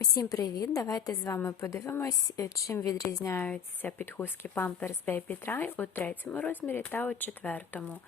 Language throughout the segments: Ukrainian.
Усім привіт! Давайте з вами подивимось, е, чим відрізняються підгузки Pampers Baby Dry у третьому розмірі та у четвертому.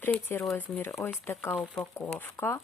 Третій розмір ось така упаковка.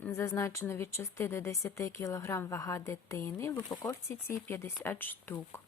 Зазначено від 6 до 10 кг вага дитини. В упаковці цій 50 штук.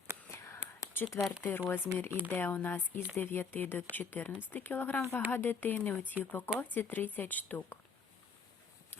Четвертий розмір іде у нас із 9 до 14 кг вага дитини. У цій упаковці 30 штук.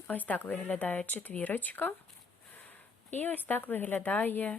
Ось так виглядає четвірочка. І ось так виглядає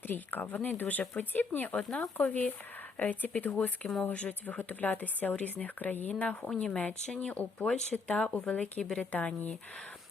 трійка. Вони дуже подібні, однакові. Е, Ці підгузки можуть виготовлятися у різних країнах: у Німеччині, у Польщі та у Великій Британії.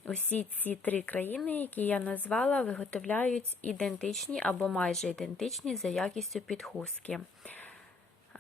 Усі ці три країни, які я назвала, виготовляють ідентичні або майже ідентичні за якістю підгузки.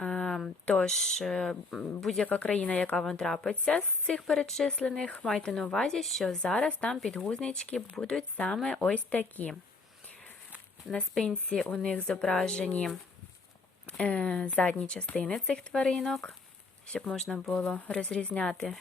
Е, Тож, е, будь-яка країна, яка вам трапиться з цих перечислених, майте на увазі, що зараз там підгузнички будуть саме ось такі. На спинці у них зображені е, задні частини цих тваринок, щоб можна було розрізняти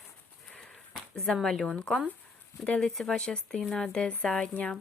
за малюнком, де лицева частина, де задня.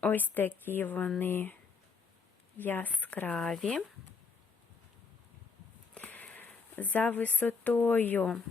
Ось такі вони яскраві. За висотою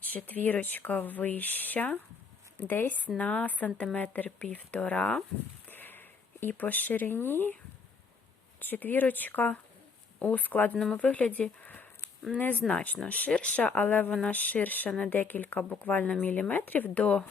четвірочка вища, десь на сантиметр півтора. І по ширині четвірочка у складеному вигляді незначно ширша, але вона ширша на декілька буквально міліметрів до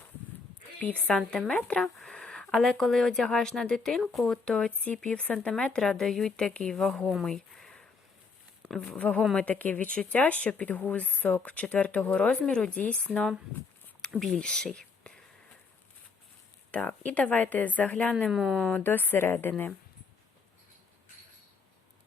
пів сантиметра. Але коли одягаєш на дитинку, то ці пів сантиметра дають такий вагомий вагоме таке відчуття, що підгузок четвертого розміру дійсно більший. Так, і давайте заглянемо до середини.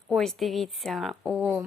Ось дивіться, у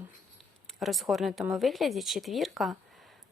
розгорнутому вигляді четвірка,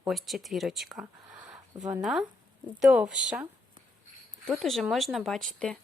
ось четвірочка, вона довша. Тут уже можна бачити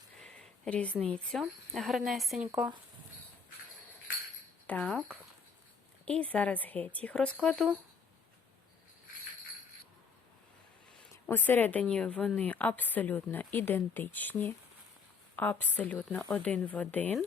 різницю гарнесенько. Так. І зараз геть їх розкладу. Усередині вони абсолютно ідентичні, абсолютно один в один.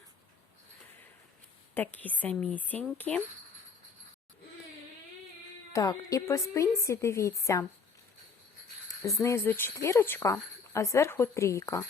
Такі самісінькі. Так, і по спинці дивіться, знизу четвірочка, а зверху трійка.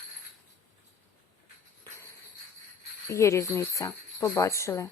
Є різниця, побачили.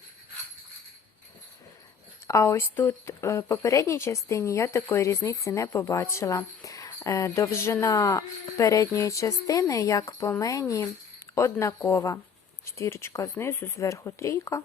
А ось тут е, в попередній частині я такої різниці не побачила. Е, довжина передньої частини, як по мені, однакова. Четвірочка знизу, зверху трійка,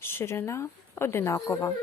ширина одинакова.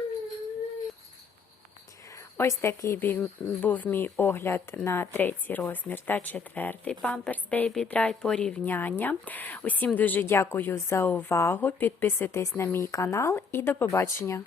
Ось такий був мій огляд на третій розмір та четвертий Pampers Baby Dry порівняння. Усім дуже дякую за увагу. Підписуйтесь на мій канал і до побачення!